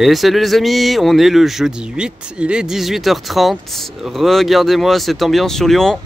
Et salut les amis, on est le jeudi 8, il est 18h30. Regardez-moi cette ambiance sur Lyon.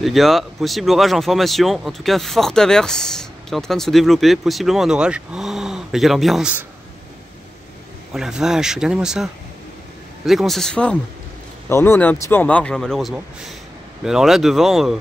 Les gars, possible orage en formation, en tout cas forte averse qui est en train de se développer, possiblement un orage. Oh, les gars, l'ambiance Oh la vache, regardez-moi ça Regardez comment ça se forme Alors nous on est un petit peu en marge hein, malheureusement. Mais alors là devant, euh,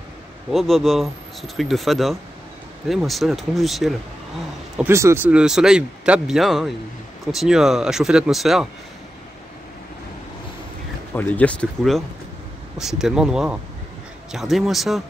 oh bah bah, ce truc de fada. Regardez-moi ça, la tronche du ciel. En plus le soleil tape bien, hein, continue à, chauffer l'atmosphère. Oh les gars cette couleur, oh, c'est tellement noir. Regardez-moi ça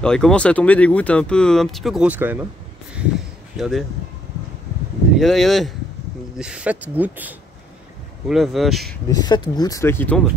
Alors il commence à tomber des gouttes un peu un petit peu grosses quand même. Hein. Regardez. Regardez, regardez. Des fêtes gouttes. Oh la vache, des fêtes gouttes là qui tombent.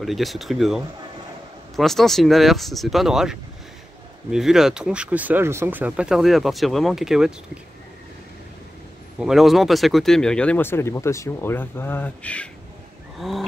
Oh les gars ce truc devant. Pour l'instant c'est une averse, c'est pas un orage. Mais vu la tronche que ça, je sens que ça va pas tarder à partir vraiment en cacahuète ce truc. Bon malheureusement on passe à côté, mais regardez-moi ça l'alimentation. Oh la vache. Oh,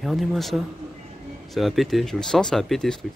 regardez-moi ça. Ça va péter, je le sens, ça va péter ce truc.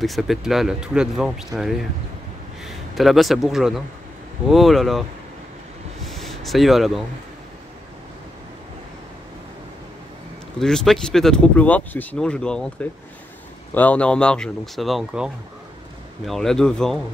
Dès que ça pète là, là, tout là devant, putain, allez. T'as là-bas, ça bourgeonne. Hein. Oh là là. Ça y va là-bas. Hein. Faudrait juste pas qu'il se pète à trop pleuvoir, parce que sinon je dois rentrer. Voilà, on est en marge, donc ça va encore. Mais alors là devant,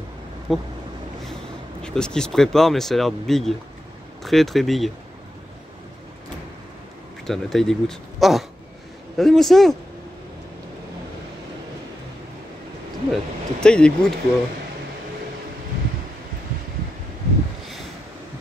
je sais pas ce qui se prépare, mais ça a l'air big. Très très big la taille des gouttes. Oh Regardez-moi ça La taille des gouttes, quoi.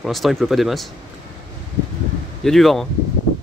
Pour l'instant, il pleut pas des masses. Il y a du vent. Hein.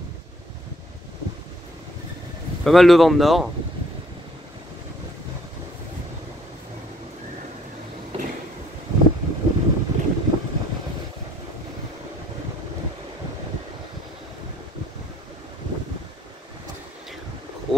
Pas mal de vent de nord.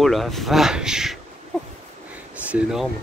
Oh la vache C'est énorme.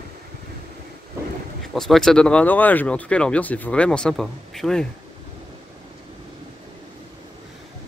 Je pense pas que ça donnera un orage, mais en tout cas l'ambiance est vraiment sympa. Purée.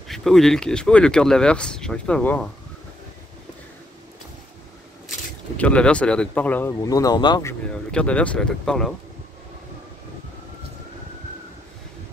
Je sais pas où est le cœur de l'averse, j'arrive pas à voir. Le cœur de l'averse a l'air d'être par là. Bon nous on est en marge, mais euh, le cœur de l'averse a l'air d'être par là.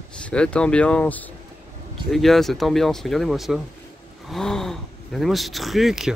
Cette ambiance. Les gars, cette ambiance, regardez-moi ça. Oh, regardez-moi ce truc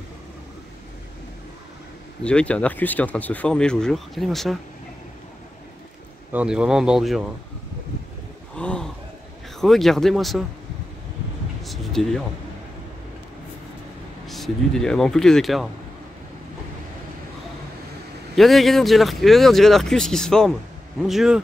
on dirait qu'il y a un Arcus qui est en train de se former, je vous jure. Regardez-moi ça. Ah, on est vraiment en bordure. Hein. Oh, regardez-moi ça. C'est du délire. C'est du délire. Il manque plus que les éclairs. Regardez, regardez, on dirait l'Arcus qui se forme. Mon dieu.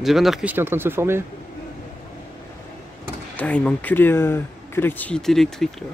On dirait un Arcus qui est en train de se former. Putain, il manque que les euh, que l'activité électrique là.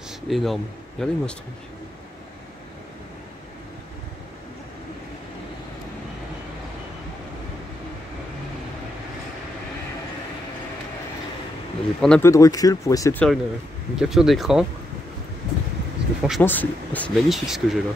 C'est énorme. Regardez-moi ce truc. Je vais prendre un peu de recul pour essayer de faire une, une capture d'écran. Parce que franchement, c'est magnifique ce que j'ai là.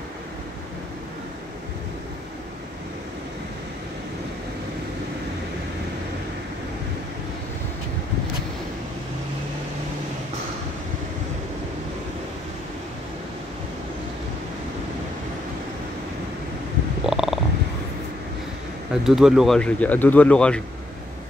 À deux doigts de l'orage, les gars. À deux doigts de l'orage.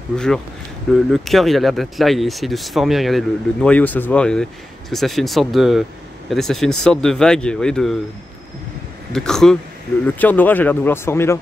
Je vous jure. Le, cœur, il a l'air d'être là. Il essaye de se former. Regardez, le, noyau, ça se voit. parce que ça fait une sorte de. Regardez, ça fait une sorte de vague. Vous voyez, de, de creux. Le, cœur de l'orage a l'air de vouloir se former là.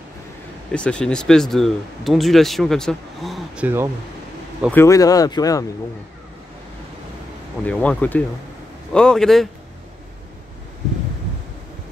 Et ça fait une espèce de d'ondulation comme ça. Oh, c'est énorme. a priori, derrière, il n'y a plus rien. Mais bon. On est au moins à côté. Hein. Oh, regardez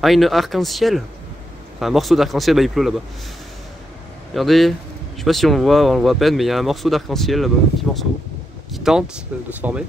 Ah, une arc-en-ciel Enfin, un morceau d'arc-en-ciel, bah il pleut là-bas. Regardez, je sais pas si on le voit, on le voit à peine, mais il y a un morceau d'arc-en-ciel là-bas, un petit morceau, qui tente de se former.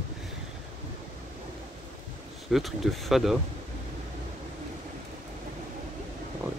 Ce truc de fada.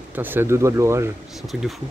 Putain, c'est à deux doigts de l'orage, c'est un truc de fou.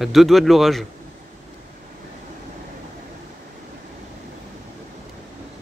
À deux doigts de l'orage.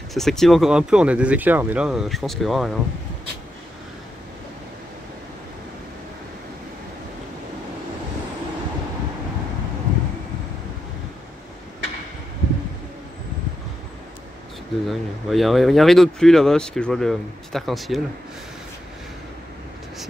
Ça s'active encore un peu, on a des éclairs, mais là, je pense qu'il y aura rien. Il y, a un rideau de pluie là-bas, parce que je vois le petit arc-en-ciel.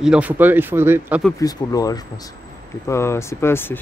Il faut pas, il faudrait un peu plus pour de l'orage, je pense. C'est pas, c'est pas assez.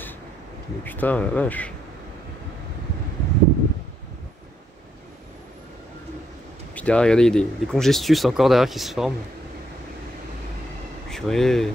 Mais putain, la vache. Puis derrière, regardez, il y a des, des congestus encore derrière qui se forment. Purée.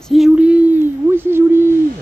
Si joli, oui si joli.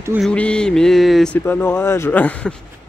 Tout joli, mais c'est pas un orage.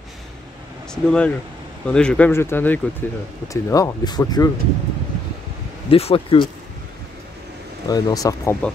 c'est dommage. Attendez, je vais quand même jeter un oeil côté, euh, côté nord, des fois que. Des fois que. Ouais, non, ça reprend pas.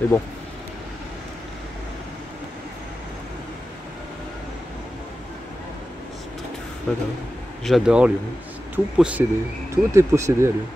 Mais bon. J'adore Lyon. Tout possédé. Tout est possédé à Lyon.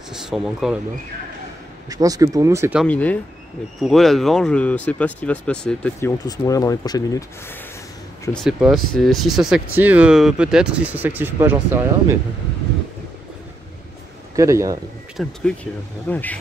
Ça se forme encore là-bas. Je pense que pour nous c'est terminé. Et pour eux là-devant, je sais pas ce qui va se passer. Peut-être qu'ils vont tous mourir dans les prochaines minutes. Je ne sais pas. Si ça s'active, euh, peut-être. Si ça s'active pas, j'en sais rien. Mais. En tout cas, là, il y a un putain de truc. euh, La vache.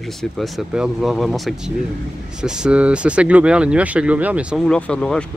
Je sais pas, ça a pas l'air de vouloir vraiment s'activer. Ça, s'agglomère, les nuages s'agglomèrent, mais sans vouloir faire de l'orage.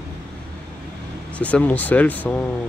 C'est ça mon sel, sans,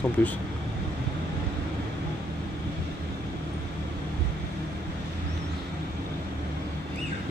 sans plus.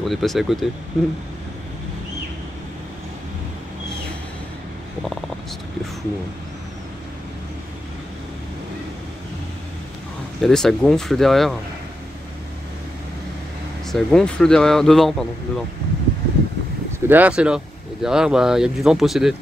On est passé à côté. Waouh, ce truc est fou. hein. Regardez, ça gonfle derrière. Ça gonfle derrière, devant, pardon, devant. Parce que derrière c'est là. Et derrière, bah, il y a que du vent possédé.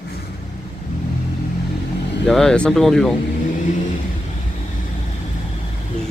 Derrière, il y a simplement du vent.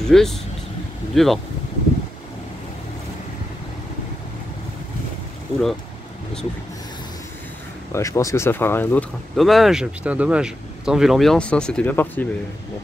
Juste du vent. Oula, je souffle. Ouais, je pense que ça fera rien d'autre. Dommage, putain, dommage. Pourtant, vu l'ambiance, hein, c'était bien parti, mais bon.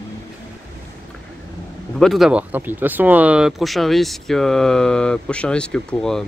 On peut pas tout avoir, tant pis. De toute façon, euh, prochain risque, euh, prochain risque pour euh,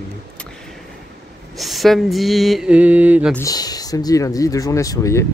samedi et lundi. Samedi et lundi, deux journées à surveiller.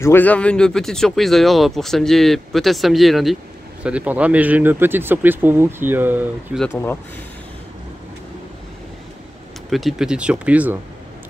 Je vous réserve une petite surprise d'ailleurs pour samedi, peut-être samedi et lundi. Ça dépendra, mais j'ai une petite surprise pour vous qui vous attendra. Petite petite surprise.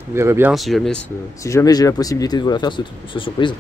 Vous verrez bien si jamais, si jamais j'ai la possibilité de vous la faire, ce, ce surprise.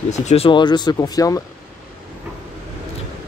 Si la situation orageuse se confirme,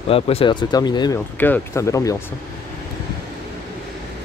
Ouais, après ça a l'air de se terminer, mais en tout cas, putain, belle ambiance. hein.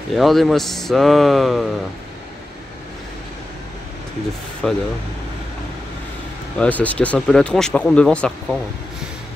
Regardez-moi ça. Truc de fada. Ouais, ça se casse un peu la tronche, par contre devant ça reprend. hein.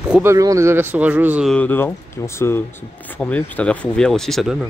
Probablement des averses orageuses euh, devant qui vont se, se former. Putain, vers Fourvière aussi ça donne.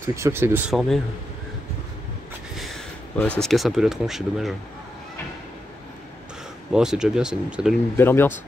Des structures qui essayent de se former. Ouais, ça se casse un peu la tronche, c'est dommage. Bon, c'est déjà bien, ça donne une belle ambiance.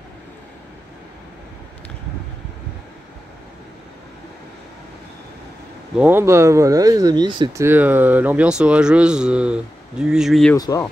Bon bah voilà les amis, c'était euh, l'ambiance orageuse euh, du 8 juillet au soir.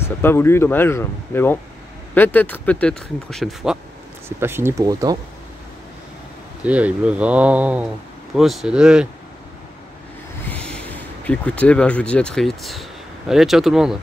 Ça n'a pas voulu, dommage. Mais bon, peut-être, peut-être une prochaine fois. C'est pas fini pour autant. Terrible vent, possédé. Puis écoutez, ben, je vous dis à très vite. Allez, ciao tout le monde